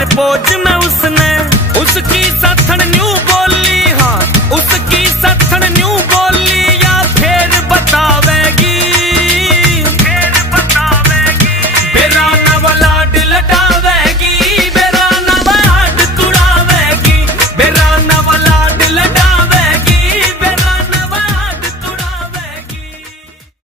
हर में उसने